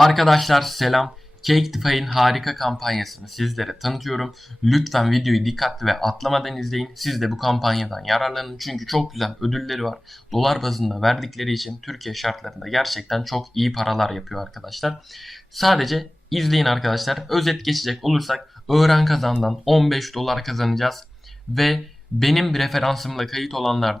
Arkadaşlar selam. Caketify'in harika kampanyasını sizlere tanıtıyorum. Lütfen videoyu dikkatli ve atlamadan izleyin. Siz de bu kampanyadan yararlanın çünkü çok güzel ödülleri var. Dolar bazında verdikleri için Türkiye şartlarında gerçekten çok iyi paralar yapıyor arkadaşlar. Sadece izleyin arkadaşlar. Özet geçecek olursak öğren kazandan 15 dolar kazanacağız ve benim referansımla kayıt olanlar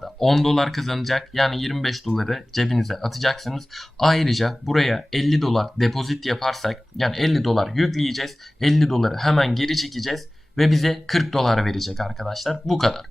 da 10 dolar kazanacak. Yani 25 doları cebinize atacaksınız. Ayrıca buraya 50 dolar depozit yaparsak yani 50 dolar yükleyeceğiz. 50 doları hemen geri çekeceğiz ve bize 40 dolar verecek arkadaşlar. Bu kadar.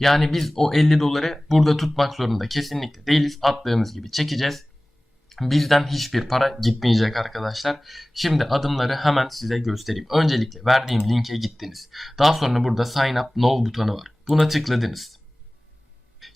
Yani biz o 50 doları burada tutmak zorunda kesinlikle değiliz. Attığımız gibi çekeceğiz. Bizden hiçbir para gitmeyecek arkadaşlar. Şimdi adımları hemen size göstereyim. Öncelikle verdiğim linke gittiniz. Daha sonra burada sign up now butonu var. Buna tıkladınız.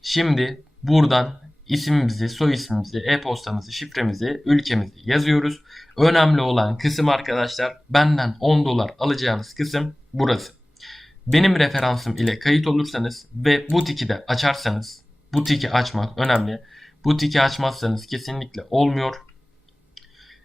Şimdi buradan ismimizi, soy ismimizi, e-postamızı, şifremizi, ülkemizi yazıyoruz. Önemli olan kısım arkadaşlar benden 10 dolar alacağınız kısım burası. Benim referansım ile kayıt olursanız ve bu tiki de açarsanız, bu tiki açmak önemli. Bu tiki açmazsanız kesinlikle olmuyor.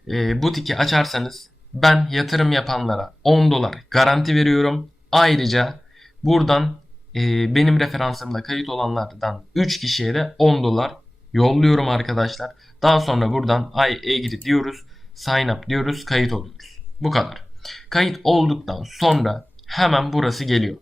E, bu tiki açarsanız ben yatırım yapanlara 10 dolar garanti veriyorum. Ayrıca buradan e, benim referansımla kayıt olanlardan 3 kişiye de 10 dolar yolluyorum arkadaşlar. Daha sonra buradan I agree diyoruz. Sign up diyoruz. Kayıt oluyoruz. Bu kadar. Kayıt olduktan sonra hemen burası geliyor.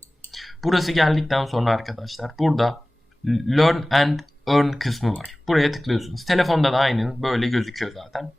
Burası geldikten sonra arkadaşlar burada Learn and Earn kısmı var. Buraya tıklıyorsunuz. Telefonda da aynen böyle gözüküyor zaten.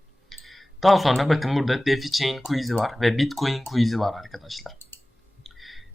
Daha sonra bakın burada DeFi Chain quiz'i var ve Bitcoin quiz'i var arkadaşlar.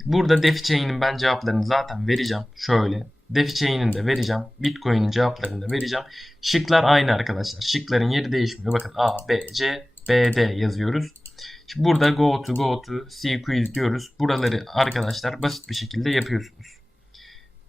Burada DeFi Chain'in ben cevaplarını zaten vereceğim. Şöyle. DeFi Chain'in de vereceğim. Bitcoin'in cevaplarını da vereceğim. Şıklar aynı arkadaşlar. Şıkların yeri değişmiyor. Bakın A, B, C, B, D yazıyoruz. Şimdi burada go to, go to, quiz diyoruz. Buraları arkadaşlar basit bir şekilde yapıyorsunuz.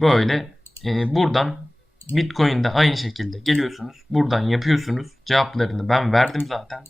Böyle e, buradan Bitcoin'de aynı şekilde geliyorsunuz. Buradan yapıyorsunuz. Cevaplarını ben verdim zaten.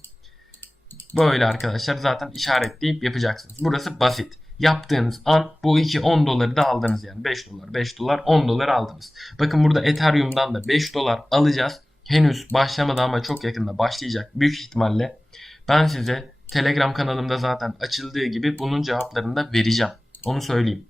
Böyle arkadaşlar zaten işaretleyip yapacaksınız. Burası basit. Yaptığınız an bu iki 10 doları da aldınız yani 5 dolar 5 dolar 10 dolar aldınız. Bakın burada Ethereum'dan da 5 dolar alacağız. Henüz başlamadı ama çok yakında başlayacak büyük ihtimalle. Ben size Telegram kanalımda zaten açıldığı gibi bunun cevaplarını da vereceğim. Onu söyleyeyim.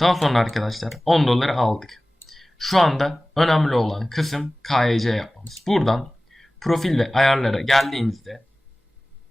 Daha sonra arkadaşlar 10 doları aldık. Şu anda önemli olan kısım KYC yapmamız. Buradan profil ve ayarlara geldiğimizde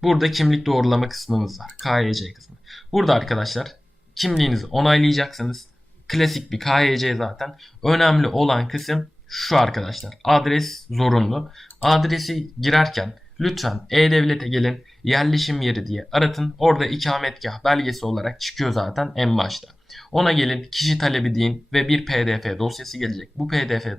burada kimlik doğrulama kısmımız var. KYC kısmı. Burada arkadaşlar kimliğinizi onaylayacaksınız. Klasik bir KYC zaten. Önemli olan kısım şu arkadaşlar. Adres zorunlu. Adresi girerken lütfen E-Devlet'e gelin yerleşim yeri diye aratın. Orada ikametgah belgesi olarak çıkıyor zaten en başta. Ona gelin kişi talebi deyin ve bir pdf dosyası gelecek. Bu pdf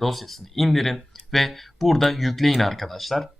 dosyasını indirin ve burada yükleyin arkadaşlar.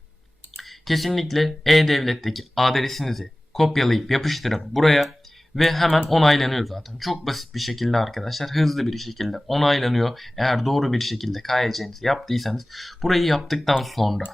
Kesinlikle E-Devlet'teki adresinizi kopyalayıp yapıştırın buraya ve hemen onaylanıyor zaten. Çok basit bir şekilde arkadaşlar hızlı bir şekilde onaylanıyor. Eğer doğru bir şekilde KYC'nizi yaptıysanız burayı yaptıktan sonra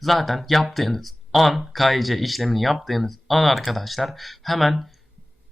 zaten yaptığınız an KYC işlemini yaptığınız an arkadaşlar hemen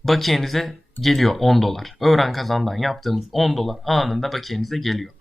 bakiyenize geliyor 10 dolar. Öğren kazandan yaptığımız 10 dolar anında bakiyenize geliyor.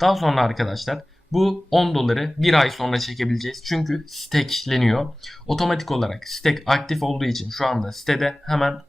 Daha sonra arkadaşlar bu 10 doları bir ay sonra çekebileceğiz. Çünkü stakeliyor. Otomatik olarak stack aktif olduğu için şu anda sitede hemen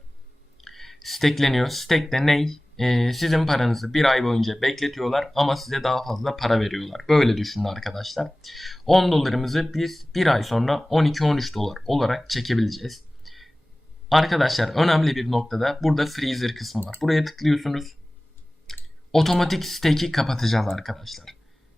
stakeleniyor. Stack de ne? Ee, sizin paranızı bir ay boyunca bekletiyorlar ama size daha fazla para veriyorlar. Böyle düşünün arkadaşlar. 10 dolarımızı biz bir ay sonra 12-13 dolar olarak çekebileceğiz. Arkadaşlar önemli bir noktada burada freezer kısmı var. Buraya tıklıyorsunuz. Otomatik stake'i kapatacağız arkadaşlar.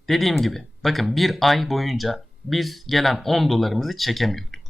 Dediğim gibi bakın bir ay boyunca biz gelen 10 dolarımızı çekemiyorduk.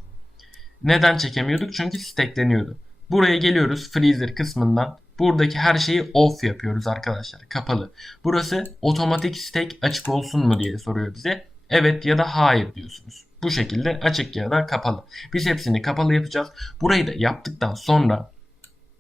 Neden çekemiyorduk? Çünkü stakeleniyordu. Buraya geliyoruz freezer kısmından. Buradaki her şeyi off yapıyoruz arkadaşlar. Kapalı. Burası otomatik stake açık olsun mu diye soruyor bize. Evet ya da hayır diyorsunuz. Bu şekilde açık ya da kapalı. Biz hepsini kapalı yapacağız. Burayı da yaptıktan sonra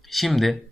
şimdi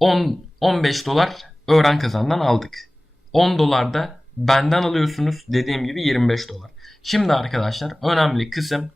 10 15 dolar öğren kazandan aldık. 10 dolar da benden alıyorsunuz. Dediğim gibi 25 dolar. Şimdi arkadaşlar önemli kısım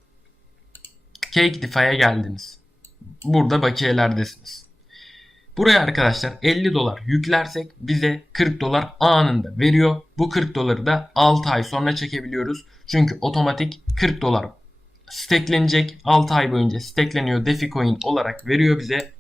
Caketify'a geldiniz. Burada bakiyelerdesiniz. Buraya arkadaşlar 50 dolar yüklersek bize 40 dolar anında veriyor. Bu 40 doları da 6 ay sonra çekebiliyoruz. Çünkü otomatik 40 dolar Steklenecek 6 ay boyunca stekleniyor. Defi coin olarak veriyor bize.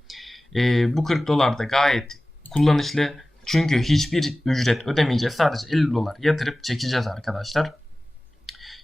Ee, bu 40 dolar da gayet kullanışlı. Çünkü hiçbir ücret ödemeyeceğiz. Sadece 50 dolar yatırıp çekeceğiz arkadaşlar.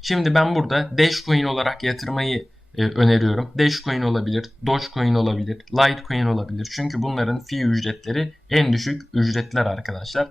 Şimdi ben burada Dashcoin olarak yatırmayı e, öneriyorum. Dashcoin olabilir, Dogecoin olabilir, Litecoin olabilir. Çünkü bunların fee ücretleri en düşük ücretler arkadaşlar.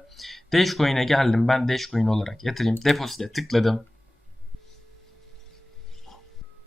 Dashcoin'e geldim. Ben Dashcoin olarak yatırayım. Deposite tıkladım.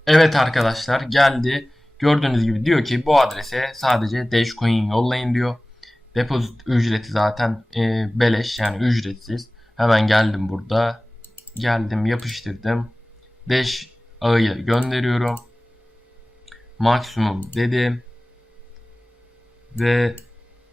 Evet arkadaşlar geldi. Gördüğünüz gibi diyor ki bu adrese sadece Dashcoin yollayın diyor. Depozit ücreti zaten e, beleş yani ücretsiz. Hemen geldim burada. Geldim yapıştırdım. Dash ağıyla gönderiyorum. Maksimum dedim. Ve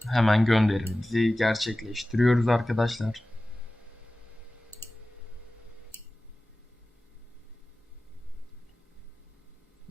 hemen gönderimimizi gerçekleştiriyoruz arkadaşlar.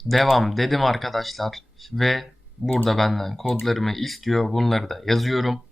Devam dedim arkadaşlar ve burada benden kodlarımı istiyor. Bunları da yazıyorum.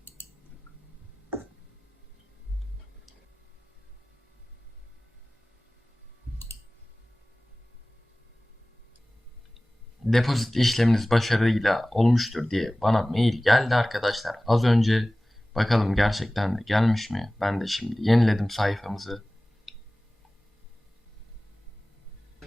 Depozit işleminiz başarıyla olmuştur diye bana mail geldi arkadaşlar. Az önce bakalım gerçekten de gelmiş mi? Ben de şimdi yeniledim sayfamızı.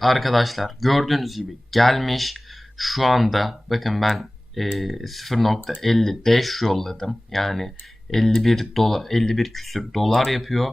Arkadaşlar gördüğünüz gibi gelmiş. Şu anda bakın ben e, 0.55 yolladım. Yani 51 dolar 51 küsür dolar yapıyor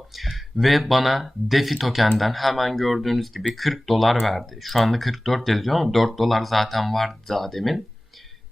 ve bana Defi token'den hemen gördüğünüz gibi 40 dolar verdi. Şu anda 44 yazıyor ama 4 dolar zaten vardı daha demin.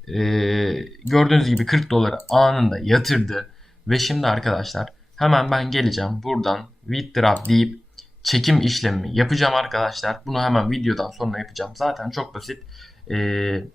Ee, gördüğünüz gibi 40 doları anında yatırdı ve şimdi arkadaşlar hemen ben geleceğim buradan withdraw deyip çekim işlemi yapacağım arkadaşlar. Bunu hemen videodan sonra yapacağım. Zaten çok basit. Ee,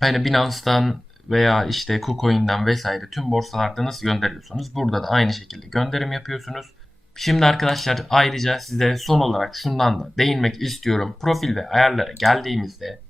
hani Binance'dan veya işte KuCoin'den vesaire tüm borsalarda nasıl gönderiyorsunuz? Burada da aynı şekilde gönderim yapıyorsunuz. Şimdi arkadaşlar ayrıca size son olarak şundan da değinmek istiyorum. Profil ve ayarlara geldiğimizde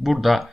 burada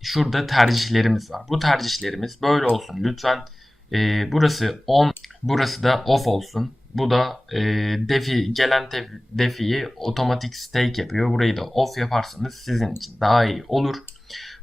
şurada tercihlerimiz var. Bu tercihlerimiz böyle olsun lütfen. Ee, burası on, burası da off olsun. Bu da e, defi gelen tef- defiyi otomatik stake yapıyor. Burayı da off yaparsanız sizin için daha iyi olur.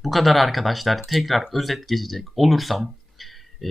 Bu kadar arkadaşlar. Tekrar özet geçecek olursam e,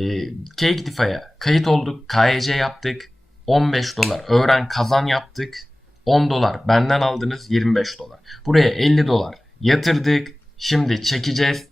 Caktify'a kayıt olduk. KYC yaptık. 15 dolar öğren kazan yaptık. 10 dolar benden aldınız 25 dolar. Buraya 50 dolar yatırdık. Şimdi çekeceğiz.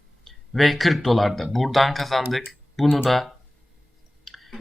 Ve 40 dolar da buradan kazandık. Bunu da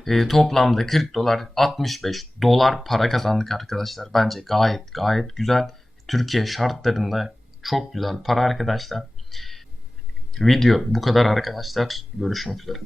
e, toplamda 40 dolar 65 dolar para kazandık arkadaşlar. Bence gayet gayet güzel. Türkiye şartlarında çok güzel para arkadaşlar. Video bu kadar arkadaşlar. Görüşmek üzere.